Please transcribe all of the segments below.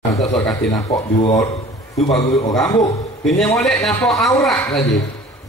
tak suka kata nampak dua tu baru orang rambut. Kena molek nampak aurat saja.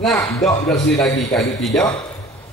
Nak dok dosa lagi kalau tidak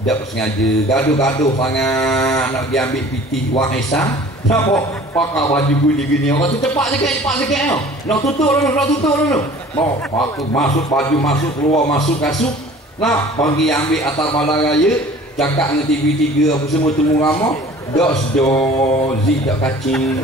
tak sengaja gaduh-gaduh sangat nak diambil piti wang Isa nampak pakai baju gini gini. Orang tu cepat sikit cepat sikit tau. Nak tutup dulu nak tutup dulu. Mau pakai masuk baju masuk keluar masuk kasut. Nak bagi ambil atas malam raya cakap dengan TV3 apa semua temu ramah. Dok sedor zik tak kacing?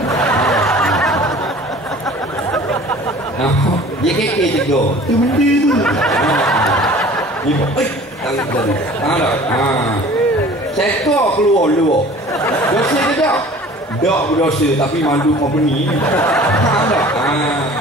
Dia kekek tegur. Tu benda tu. Dia eh, tarik tadi. Ha tak? Ha. Sekor keluar luar. Dosa ke tak? Tak berdosa tapi malu company. Ha tak? Ha.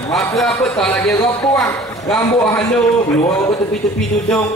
Maka apa tak lagi ropuang. Rambut halu, keluar ke tepi-tepi duduk.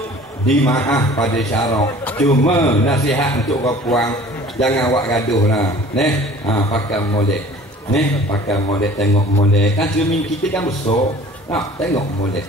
Dimaaf pada syarak. Cuma nasihat untuk ropuang. Jangan awak gaduh lah. Neh, ha, pakai molek. Ni pakai molek tengok molek. Kan cermin kita kan besar. Nak tengok molek.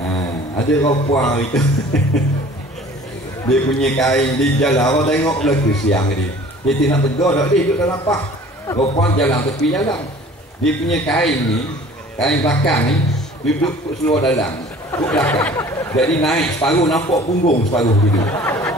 Ha, ada ropuang itu. dia punya kain di jalan orang tengok belaka siang dia. Dia tidak tegur tak dia duduk dalam pah. Ropuang jalan tepi jalan. Dia punya kain ni, kain belakang ni duduk seluar dalam. Ke belakang. Jadi naik separuh nampak punggung separuh gitu.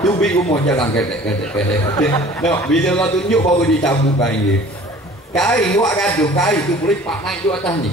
Tubik rumah jalan ketek-ketek. Nak bila orang tunjuk baru dia cabut kain dia. Kain buat gaduh, kain tu boleh pak naik tu atas ni.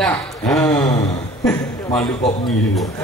Nak. Ha. Malu kau ni dulu.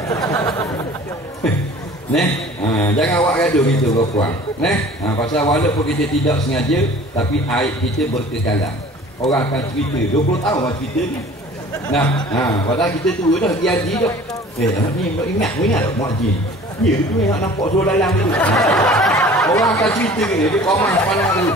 Neh, ha, jangan awak gaduh gitu kau puan. Neh, ha, pasal walaupun kita tidak sengaja, tapi aib kita berkekalan. Orang akan cerita, 20 tahun orang cerita ni. Nah, ha, padahal kita tu dah dia haji dah. Eh, ni ingat, ingat tak mak haji? Ya, tu yang nak nampak suruh dalam tu. Orang akan cerita ni, dia komah pandang tu.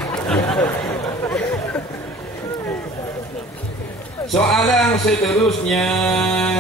Soalan seterusnya.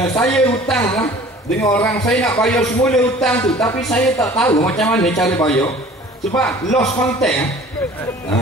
Saya hutang lah Dengan orang saya nak bayar semula hutang tu. Tapi saya tak tahu macam mana cara bayar. Sebab lost contact lah ha.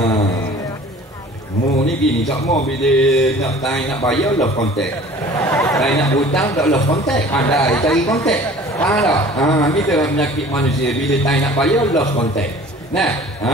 Mu ni gini tak mau bila nak tanya nak bayar lost contact. Tanya nak hutang tak lost contact. Ada cari contact. Ha tak? Ha, kita lah penyakit manusia. Bila tanya nak bayar lost contact. Nah, ha.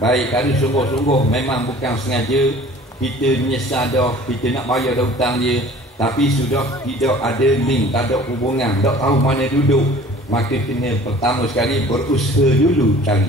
Baik, kalau sungguh-sungguh. Memang bukan sengaja kita menyesal dah kita nak bayar dah hutang dia. Tapi sudah tidak ada link tak ada hubungan tak tahu mana duduk. Maka kena pertama sekali berusaha dulu cari.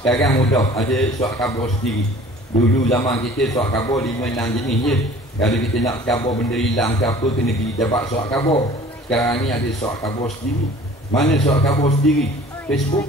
Sekarang mudah ada surat khabar sendiri. Dulu zaman kita khabar lima enam jenis je. Kalau kita nak khabar benda hilang ke apa kena pergi dapat surat khabar. Sekarang ni ada surat khabar sendiri. Mana surat khabar sendiri? Facebook.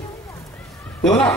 Betul tak?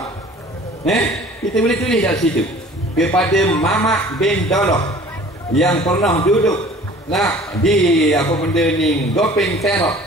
Eh? Kita boleh tulis dari situ kepada Mamak bin Doloh yang pernah duduk nak di apa benda ni Gopeng Perak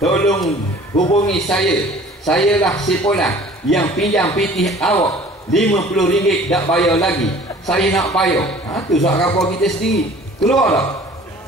tolong hubungi saya. Saya lah si Polan yang pinjam pitih awak. RM50 tak bayar lagi. Saya nak bayar. Ha, tu surat kapal kita sendiri. Keluar tak?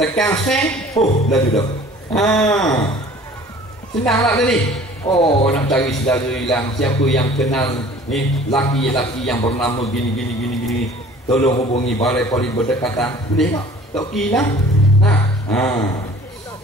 Tekan sen oh dah duduk. Ha. senang tak tadi Oh nak cari saudara hilang Siapa yang kenal ni Laki-laki yang bernama gini gini gini gini Tolong hubungi balai polis berdekatan Boleh tak? Tak hilang ha. ha.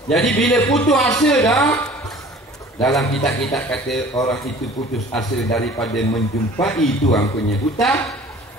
Jadi bila putus asa dah Dalam kitab-kitab kata Orang itu putus asa daripada Menjumpai tuan punya hutang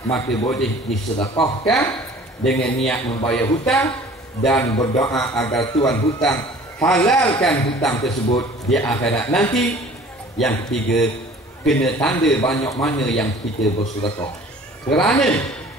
Maka boleh disedekahkan Dengan niat membayar hutang Dan berdoa agar tuan hutang halalkan hutang tersebut di akhirat. Nanti yang ketiga kena tanda banyak mana yang kita bersedekah. Kerana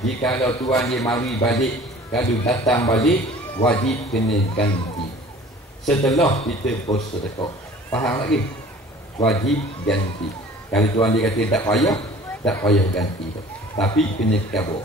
jika tuan dia mari balik kalau datang balik wajib kena ganti. Setelah kita bersedekah. Faham lagi? Wajib ganti. Kalau tuan dia kata tak payah tak payah ganti tapi kena kabur.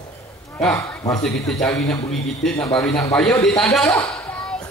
Ha, masa kita cari nak beli kita, nak bagi nak bayar, dia tak ada lah.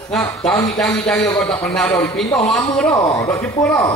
Nak cari-cari-cari kalau tak pernah dah dipindah lama dah. Tak jumpa dah.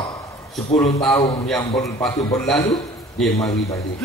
Sepuluh tahun yang lepas tu berlalu, dia mari balik.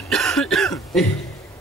eh,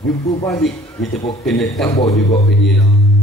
jumpa balik. Kita pun kena kabar juga ke dia.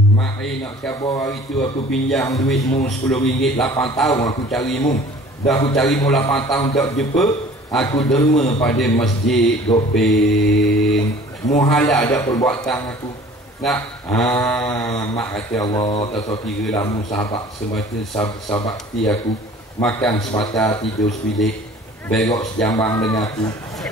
Mak eh nak kabar hari tu aku pinjam duit mu sepuluh ringgit lapan tahun aku cari mu. Dah aku cari mu lapan tahun tak jumpa. Aku derma pada masjid Gopeng. Muhala ada perbuatan aku. Nak ah, Mak kata Allah Tak tahu kira lama sahabat Semacam sahabat, sahabat ti aku Makan sepatah tidur sebilik Berok sejambang dengan aku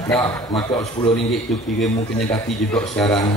Tak Maka RM10 tu kira mu kena ganti juga sekarang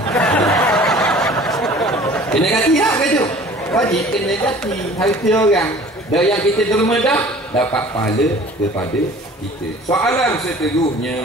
Kena ganti hak ke tu? Wajib kena ganti harta orang. Dan yang kita derma dah, dapat pahala kepada kita. Soalan seterusnya.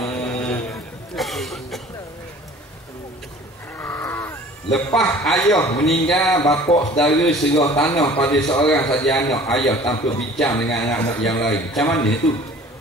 Lepas ayah meninggal, bapa saudara serah tanah pada seorang saja anak ayah tanpa bincang dengan anak-anak yang lain. Macam mana tu?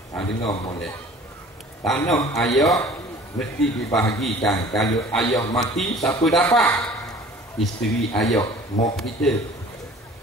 Ha, dengar boleh. Tanah ayah mesti dibahagikan. Kalau ayah mati, siapa dapat? Isteri ayah, mak kita.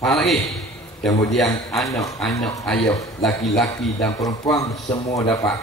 Faham lagi? Kemudian anak-anak ayah, laki-laki dan perempuan semua dapat.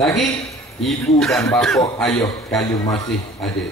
Lagi, ibu dan bapa ayah kalau masih ada.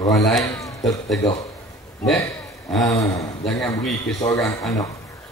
Orang lain tertegak. Ya? Ha, jangan beri ke seorang anak.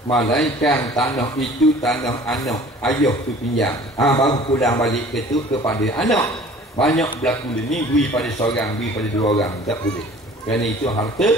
Malaikan tanah itu tanah anak ayah tu pinjam. Ha, baru pulang balik ke tu kepada anak. Banyak berlaku ni beri pada seorang, beri pada dua orang. Tak boleh. Kerana itu harta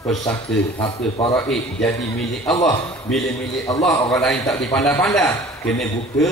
pesaka, harta faraid jadi milik Allah. Bila milik Allah, orang lain tak dipandang-pandang. Kena buka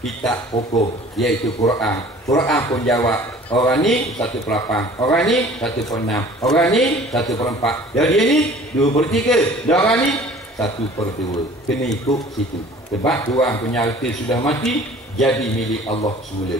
kitab hukum iaitu Quran. Quran pun jawab orang ni satu per orang ni satu per orang ni satu per empat. Jadi ni dua per tiga. Dan orang ni satu per dua. Kena ikut situ. Sebab tuan punya harta sudah mati jadi milik Allah semula.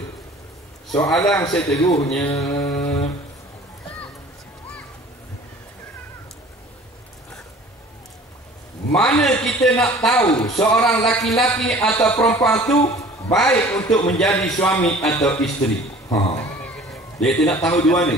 Soalan seterusnya Mana kita nak tahu seorang laki-laki atau perempuan tu baik untuk menjadi suami atau isteri. Ha. Dia tidak tahu dua ni.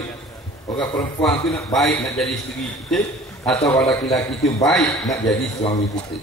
Orang perempuan tu nak baik nak jadi isteri kita atau orang laki-laki tu baik nak jadi suami kita.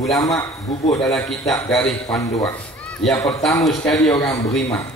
Ulama bubuh dalam kitab garis panduan. Yang pertama sekali orang beriman.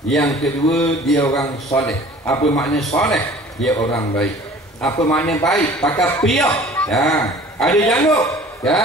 Yang kedua dia orang soleh. Apa makna soleh? Dia orang baik. Apa makna baik? Pakai piak. Ya. Ada janggut. Ya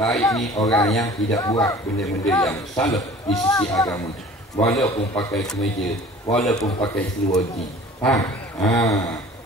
baik ni orang yang tidak buat benda-benda yang salah di sisi agama walaupun pakai kemeja walaupun pakai jeans faham ha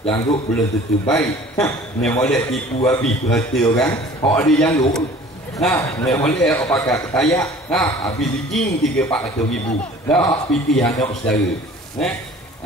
janggut belum tentu baik ha ni boleh tipu habis harta orang hok ada janggut Ha, ni boleh orang pakai ketayak. Ha, habis jing 3 400 ribu. Dah piti anak saudara. Eh?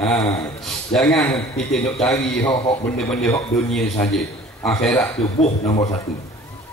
Ha, jangan kita nak cari hok-hok benda-benda hok dunia saja. Akhirat tu buh nombor satu.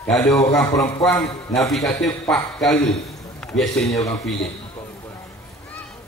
Kalau orang perempuan Nabi kata empat kali Biasanya orang pilih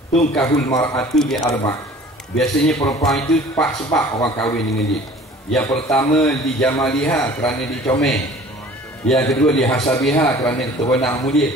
Tungkahul mar'atu bi arba' Biasanya perempuan itu empat sebab orang kahwin dengan dia. Yang pertama di jamaliha kerana dicomel. Yang kedua di hasabiha kerana keturunan mulia.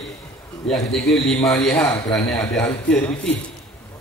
Yang ketiga lima liha kerana ada harta lebih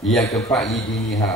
Yang keempat lidiniha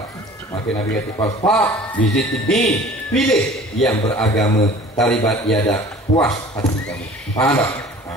Maka Nabi kata Pak Visit ni Pilih yang beragama Talibat iada Puas hati kamu. Faham tak? Ha.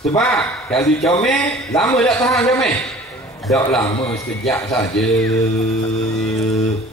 Sebab Kalau comel Lama tak tahan comel Tak lama Sekejap saja.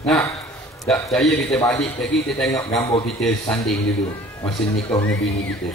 Nak? Tak percaya kita balik lagi Kita tengok gambar kita Sanding dulu. Masa nikah dengan bini kita.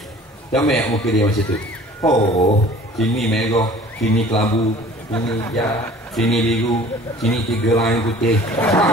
Comel muka dia masa tu. Oh Sini merah Sini kelabu Sini ya Sini biru Sini tiga line putih.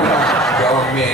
Jawab ni.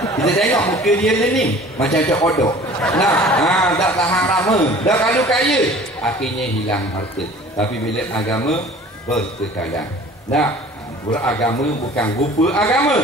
Kita tengok muka dia ni Macam macam kodok Nah, ha, tak tahan lama Dah kalau kaya Akhirnya hilang harta. Tapi bila agama Berkekalan Nah, beragama bukan rupa agama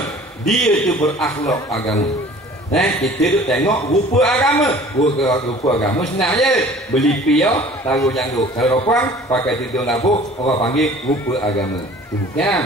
Dia tu berakhlak agama Eh, kita duk tengok rupa agama. Rupa, rupa agama senang je. Beli pia, taruh janggut. Kalau orang pakai tidur labuh, orang panggil rupa agama. Itu bukan.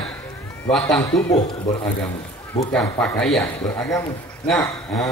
Batang tubuh beragama. Bukan pakaian beragama. Nah, ha.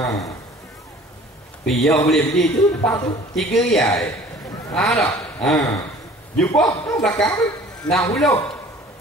Pia boleh beli tu, depan tu. Tiga rial. Ha, tak? Ha. Jumpa, tu belakang tu. Nak hulu.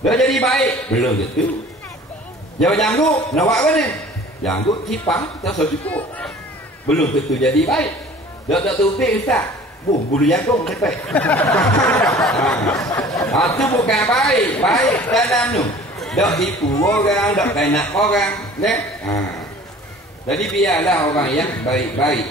Dah jadi baik. Belum tentu. Jangan janggut, nak buat apa ni? Janggut cipang tak usah cukup. Belum tentu jadi baik. Tak tak tupik ustaz. Bu, bulu jagung sampai. ha. ha, tu bukan baik. Baik dalam tu. Tak tipu orang, tak kena orang. Ne? Ha. Jadi biarlah orang yang baik-baik.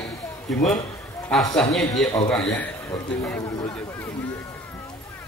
Cuma asasnya dia orang yang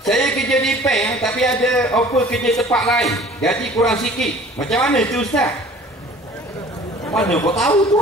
saya kerja di Peng tapi ada offer kerja tempat lain. Jadi kurang sikit. Macam mana tu ustaz? Mana kau tahu tu?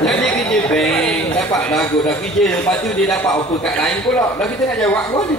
Jadi kerja bank Dapat lagu dah kerja Lepas tu dia dapat apa kat lain pula Dah kita nak jawab kau ni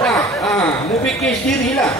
Nah, ha, Mu fikir sendirilah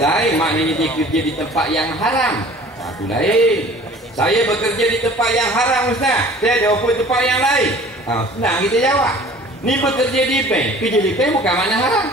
lain maknanya dia kerja di tempat yang haram ha, itu lain saya bekerja di tempat yang haram Ustaz. Saya ada apa tempat yang lain. Ha, senang kita jawab. Ni bekerja di bank. Kerja di bank bukan mana haram.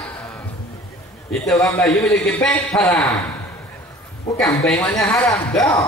Kita orang Melayu bila ke bank haram. Bukan bank mana haram dah.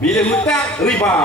Bila hutang riba.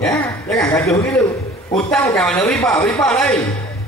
Ya jangan gaduh gitu. Hutang bukan mana riba riba lain.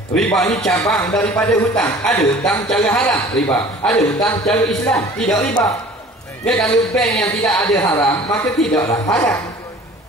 Riba ni cabang daripada hutang. Ada hutang cara haram riba. Ada hutang cara Islam tidak riba dia kalau bank yang tidak ada haram maka tidaklah haram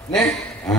ne ha.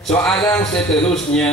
soalan seterusnya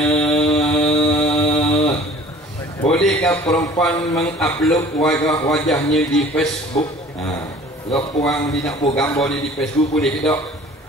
Bolehkah perempuan mengupload wajah wajahnya di Facebook? Ha. Kalau puang dia nak buat gambar dia di Facebook boleh ke tak?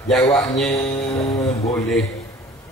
Jawabnya boleh.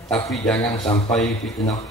Tapi jangan sampai fitnah.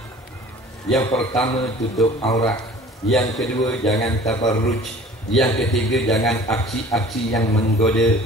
Yang pertama tutup aurat. Yang kedua jangan tabarruj. Yang ketiga jangan aksi-aksi yang menggoda.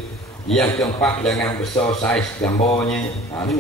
Yang keempat jangan besar saiz gambarnya. Ha ni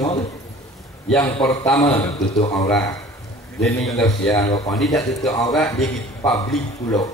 Yang pertama tutup aurat. Kalau siang apa Dia tak tutup aurat Dia pergi public pula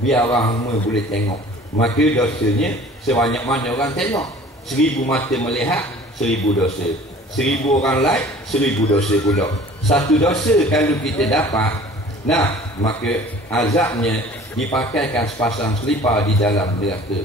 Biar orang semua boleh tengok Maka dosanya Sebanyak mana orang tengok Seribu mata melihat Seribu dosa Seribu orang like Seribu dosa pula Satu dosa kalau kita dapat Nah Maka azabnya Dipakaikan sepasang selipar di dalam neraka.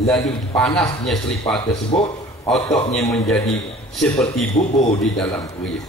Lalu panasnya selipar tersebut Otaknya menjadi Seperti bubur di dalam kuih.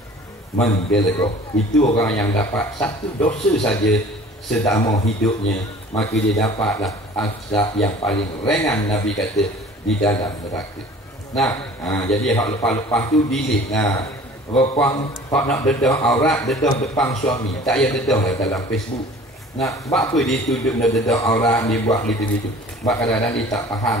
Membelagok itu orang yang dapat satu dosa saja sedama hidupnya. Maka dia dapatlah azab yang paling ringan Nabi kata di dalam neraka. Nah ha, jadi hak lepas-lepas tu delete nah perempuan hak nak dedah aurat dedah depan suami. Tak payah dedah lah dalam Facebook. Nah sebab apa dia tuduh nak dedah aurat dia buat gitu-gitu sebab kadang-kadang dia tak faham.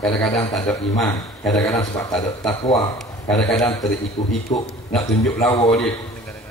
Kadang-kadang tak ada iman. Kadang-kadang sebab tak ada takwa. Kadang-kadang terikut-ikut. Nak tunjuk lawa dia.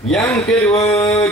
Yang kedua,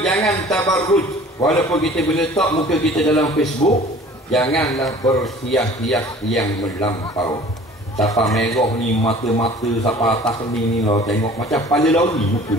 jangan tabarruj. Walaupun kita boleh letak muka kita dalam Facebook, janganlah berhias-hias yang melampau. Siapa merah ni, mata-mata, siapa atas ni, ni lah, tengok macam pala lauri muka.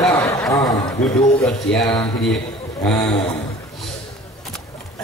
Nah, ha, duduk dah siang ke dia. Ha.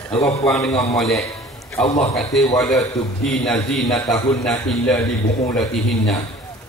Allah puan dengan molek. Allah kata, wala tubdi nazinatahunna illa li bu'ulatihinna.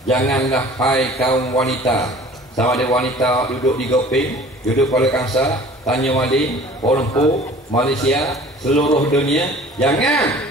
Janganlah hai kaum wanita sama ada wanita duduk di Gopeng, duduk pada Kansa, tanya wali, Porompo, Malaysia, seluruh dunia, jangan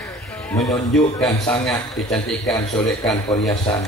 menunjukkan sangat kecantikan, solekan, perhiasan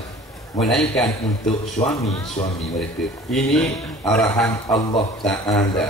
menaikkan untuk suami-suami mereka. Ini arahan Allah Ta'ala.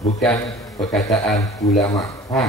Bukan perkataan ulama. Ha,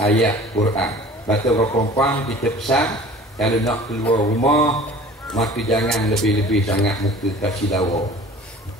ayat Quran. Batu perempuan kita pesan kalau nak keluar rumah maka jangan lebih-lebih sangat muka kasih lawa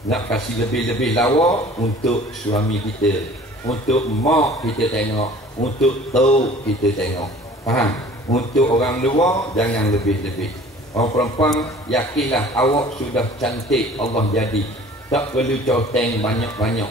nak kasih lebih-lebih lawa untuk suami kita untuk mak kita tengok untuk tahu kita tengok. Faham? Untuk orang luar jangan lebih-lebih. Orang perempuan yakinlah awak sudah cantik Allah jadi. Tak perlu coteng banyak-banyak.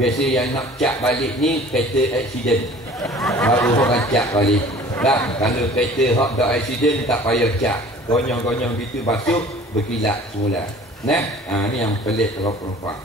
Biasa yang nak cat balik ni kereta accident. Baru orang cat balik. Lah kalau kereta hot dog accident tak payah cat gonyong-gonyong gitu basuh berkilat semula. Nah ha, ni yang pelik kalau perempuan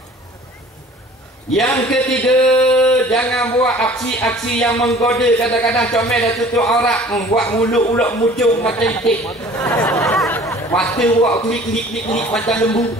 yang ketiga jangan buat aksi-aksi yang menggoda kadang-kadang comel dah tutup aurat buat mulut ulat muncul macam tik mata buat klik-klik-klik macam lembu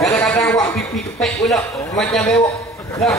kadang-kadang buat pipi kepek pula macam bewok Nah,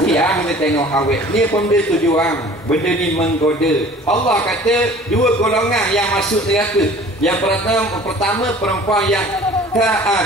siang kita tengok awet. Ni benda tujuan. Benda ni menggoda. Allah kata dua golongan yang masuk neraka. Yang pertama, pertama perempuan yang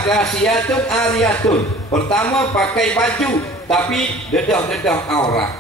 kasiatun ariatun. Pertama pakai baju tapi dedah-dedah aurat.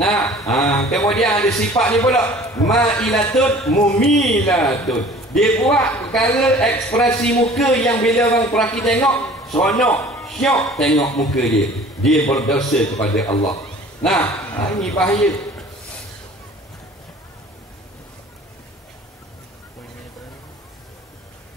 Nah, ha, kemudian ada sifat ni pula. Ma'ilatun mumilatun. Dia buat perkara ekspresi muka yang bila orang peraki tengok, seronok, syok tengok muka dia dia berdosa kepada Allah nah ha, ini bahaya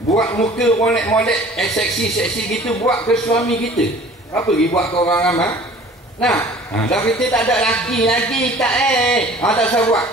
buat muka molek-molek eh, seksi-seksi gitu buat ke suami kita apa pergi buat ke orang ramai nah ha, dah kita tak ada laki lagi tak eh ha, tak usah buat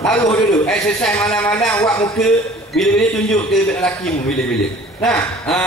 taruh dulu exercise malam-malam buat muka bila-bila tunjuk ke lelaki mu bila-bila nah ha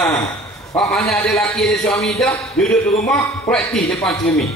Pak mana ada laki ada suami dah duduk di rumah praktis depan cermin.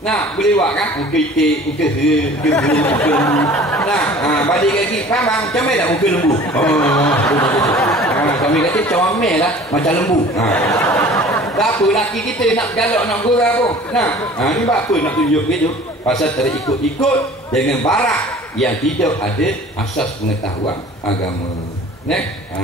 Nah, boleh buat kan? Muka itik, muka he, muka he, muka lembu. Nah, ha, balik lagi. Faham bang? Macam mana tak muka lembu? Oh, ha, suami kata comel lah. Macam lembu. Ha. Tak apa laki kita nak galak nak gurau pun. Nah, ha, ni buat apa nak tunjuk gitu? Pasal terikut-ikut dengan barak yang tidak ada asas pengetahuan agama. Nek? Ha.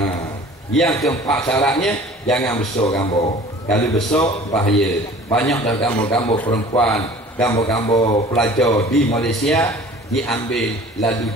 Yang keempat syaratnya jangan besar gambar. Kalau besar bahaya. Banyak dah gambar-gambar perempuan gambar-gambar pelajar di Malaysia diambil lalu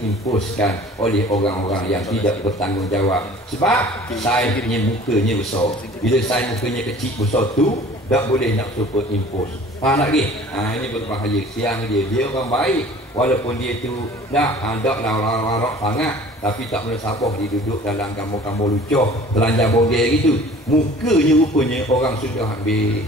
imposkan oleh orang-orang yang tidak bertanggungjawab sebab saya punya mukanya besar bila saya mukanya kecil besar tu tak boleh nak impos. faham tak lagi? Ha, ini berbahaya siang dia dia orang baik walaupun dia tu tak ada ha, lah orang-orang sangat tapi tak boleh sabar dia duduk dalam gambar-gambar lucu telanjang bogel gitu mukanya rupanya orang sudah ambil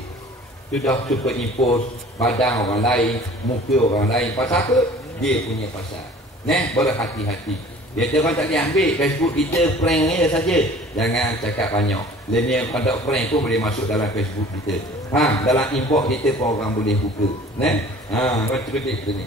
sudah impos badan orang lain, muka orang lain. Pasal apa? Dia punya pasal. Neh, berhati-hati. Dia orang tak diambil Facebook kita prank je saja. Jangan cakap banyak. Yang pada prank pun boleh masuk dalam Facebook kita. Ha, dalam inbox kita pun orang boleh buka. Neh. Ha, macam tu ni.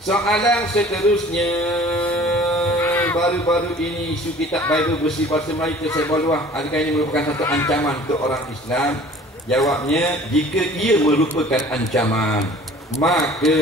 Soalan seterusnya baru-baru ini isu kitab Bible bersifat semai tersebar luas. Adakah ini merupakan satu ancaman untuk orang Islam? Jawabnya, jika ia merupakan ancaman, maka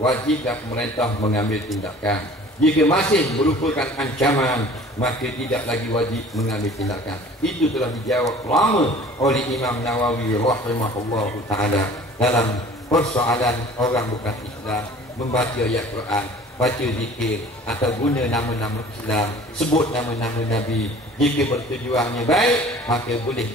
wajiblah pemerintah mengambil tindakan. Jika masih merupakan ancaman, maka tidak lagi wajib mengambil tindakan. Itu telah dijawab lama oleh Imam Nawawi rahimahullah taala dalam persoalan orang bukan Islam membaca ayat Quran baca zikir atau guna nama-nama Islam sebut nama-nama Nabi. Jika bertujuannya baik maka boleh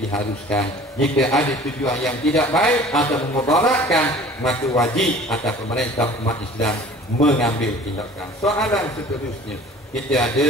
diharuskan. Jika ada tujuan yang tidak baik atau memudaratkan maka wajib atas pemerintah umat Islam mengambil tindakan. Soalan seterusnya. Kita ada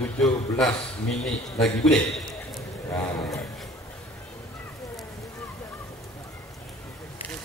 17 minit lagi boleh?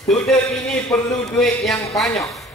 Sudah ini perlu duit yang banyak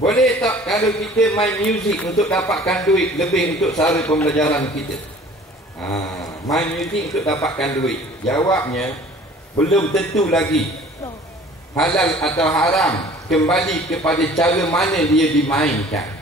boleh tak kalau kita main muzik untuk dapatkan duit lebih untuk sara pembelajaran kita? Ha, main muzik untuk dapatkan duit. Jawabnya belum tentu lagi. Halal atau haram kembali kepada cara mana dia dimainkan.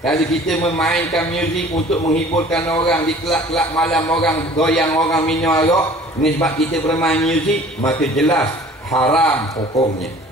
Kalau kita memainkan muzik untuk menghiburkan orang di kelab-kelab malam orang goyang orang minum arak, ini sebab kita bermain muzik, maka jelas haram hukumnya.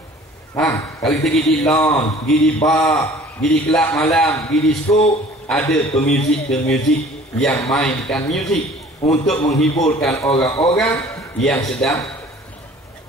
Ha, kalau kita pergi di lounge, pergi di bar, pergi di kelab malam, pergi di disco, ada pemuzik-pemuzik yang mainkan muzik untuk menghiburkan orang-orang yang sedang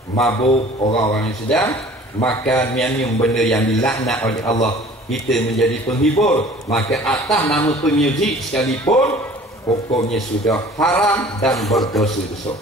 mabuk, orang-orang yang sedang makan minum benda yang dilaknat oleh Allah. Kita menjadi penghibur, maka atas nama pemuzik sekalipun hukumnya sudah haram dan berdosa besar.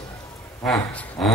Ha. Ha.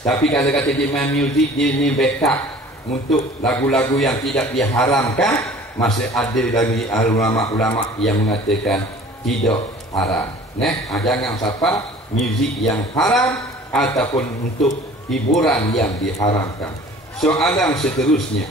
Tapi kalau kata dia main muzik Dia ni backup Untuk lagu-lagu yang tidak diharamkan. Masih ada lagi ulama-ulama Yang mengatakan Tidak haram. Nah, ha, Jangan siapa Muzik yang haram Ataupun untuk hiburan yang diharamkan. Soalan seterusnya.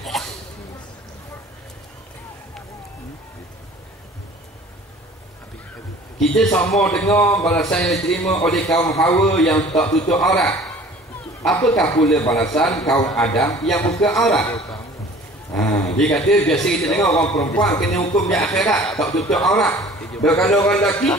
Kita sama dengar balasan yang diterima oleh kaum Hawa yang tak tutup aurat Apakah pula balasan kaum Adam yang buka aurat? Ha, dia kata biasa kita dengar orang perempuan kena hukum di akhirat tak tutup aurat. Dan kalau orang lelaki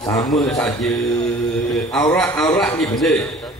sama saja. Aurat-aurat ni benda.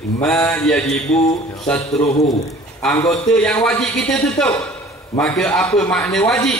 Ma yajibu satruhu. Anggota yang wajib kita tutup. Maka apa makna wajib?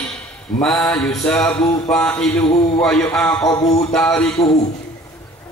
Ma yusabu fa'iluhu wa yu'aqabu tarikuhu.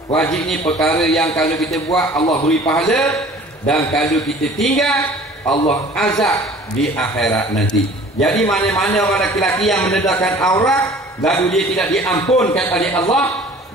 Wajib ni perkara yang kalau kita buat Allah beri pahala dan kalau kita tinggal Allah azab di akhirat nanti. Jadi mana-mana orang lelaki yang mendedahkan aurat lalu dia tidak diampunkan oleh Allah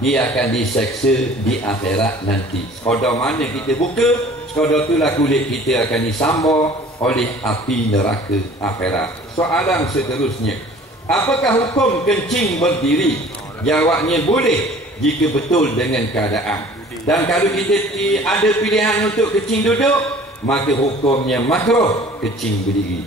dia akan diseksa di akhirat nanti. Sekadar mana kita buka sekadar itulah kulit kita akan disambar oleh api neraka akhirat. Soalan seterusnya. Apakah hukum kencing berdiri? Jawabnya boleh jika betul dengan keadaan dan kalau kita ada pilihan untuk kecing duduk maka hukumnya makruh kecing berdiri.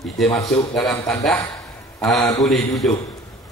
Kita masuk dalam tanda aa, ah, boleh duduk.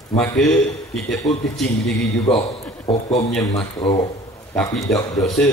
Maka kita pun kecing berdiri juga. Hukumnya makruh. Tapi tak dosa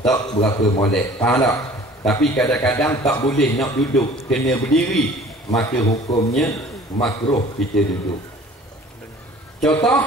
tak berapa molek faham tak tapi kadang-kadang tak boleh nak duduk kena berdiri. Maka hukumnya makruh kita duduk. Contoh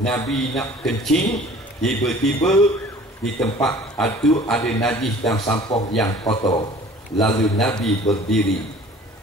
Nabi nak kencing tiba-tiba di tempat itu ada najis dan sampah yang kotor. Lalu Nabi berdiri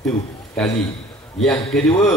tu kali. Yang kedua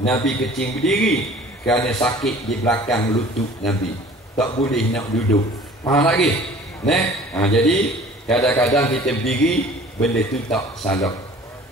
Nabi kencing berdiri kerana sakit di belakang lutut Nabi. Tak boleh nak duduk. Faham lagi ne? Ha, jadi kadang-kadang kita berdiri benda tu tak salah.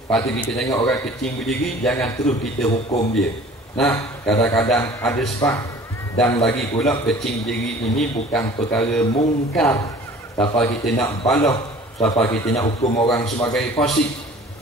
Lepas kita tengok orang kecil berdiri Jangan terus kita hukum dia. Nah, kadang-kadang ada sebab Dan lagi pula kecil berdiri ini Bukan perkara mungkar Siapa kita nak balah Siapa kita nak hukum orang sebagai fasik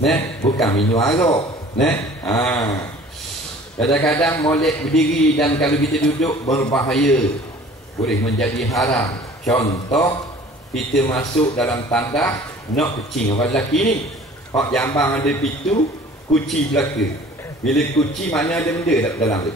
ne? Bukan minum arak ne? Ha. Kadang-kadang molek berdiri Dan kalau kita duduk berbahaya Boleh menjadi haram Contoh Kita masuk dalam tanda Nak kecil orang lelaki ni Hak jambang ada pintu, kunci belaka. Bila kunci mana ada benda dalam tu?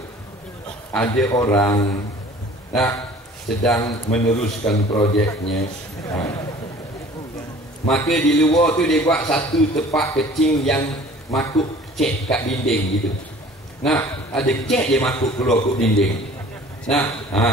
Ada orang nak sedang meneruskan projeknya. Ha. Maka di luar tu dia buat satu tempat kecil yang makuk cek kat dinding gitu. Nah, ada cek dia makuk keluar kat dinding. Nah, ha.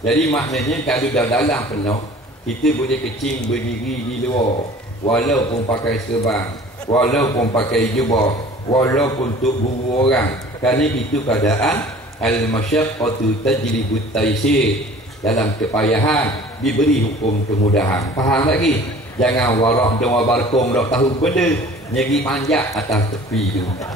Jadi maknanya kalau dah dalam penuh, kita boleh kecil berdiri di luar walaupun pakai serban walaupun pakai jubah walaupun untuk guru orang kerana itu keadaan al-masyaqqatu tajlibu taysir. Dalam kepayahan diberi hukum kemudahan. Faham lagi jangan warak dan wabarkum dah tahu benda. Nyegi panjat atas tepi tu.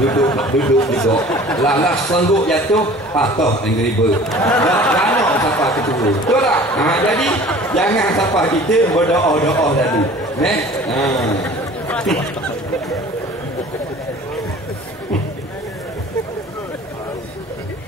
Duduk duduk duduk. Lalas sanggup jatuh patah angry bird nak jangan siapa ketua betul tak? Ha, jadi jangan siapa kita berdoa-doa tadi. Eh ha.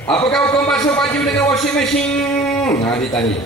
Apakah hukum basuh baju dengan washing machine? Ha, ditanya.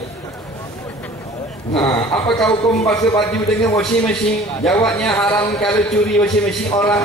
Ha, apakah hukum basuh baju dengan washing machine? Jawabnya haram kalau curi washing machine orang.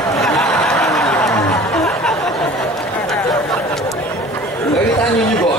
Jadi tanya juga.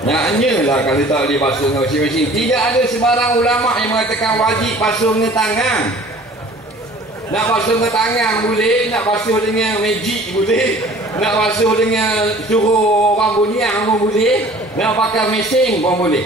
Nyaknya lah kalau tak boleh basuh dengan washing machine. Tidak ada sebarang ulama yang mengatakan wajib basuh dengan tangan. Nak basuh dengan tangan boleh, nak basuh dengan magic boleh. Nak basuh dengan suruh orang buniang pun boleh. Nak pakai mesin pun boleh.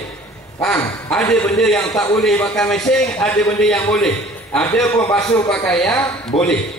Faham? Ada benda yang tak boleh pakai mesin, ada benda yang boleh. Ada pun basuh pakaian, boleh.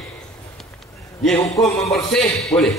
Dia hukum membersih, boleh.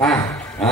Faham? Ha.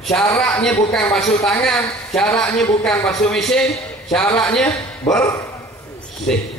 Syaratnya bukan basuh tangan, syaratnya bukan basuh mesin, syaratnya bersih.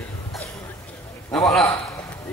Nampak tak?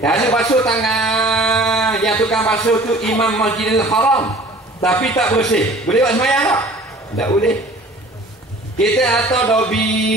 Kerana basuh tangan. Yang tukang basuh tu Imam Masjidil Haram. Tapi tak bersih. Boleh buat semayang tak? Tak boleh. Kita atau dobi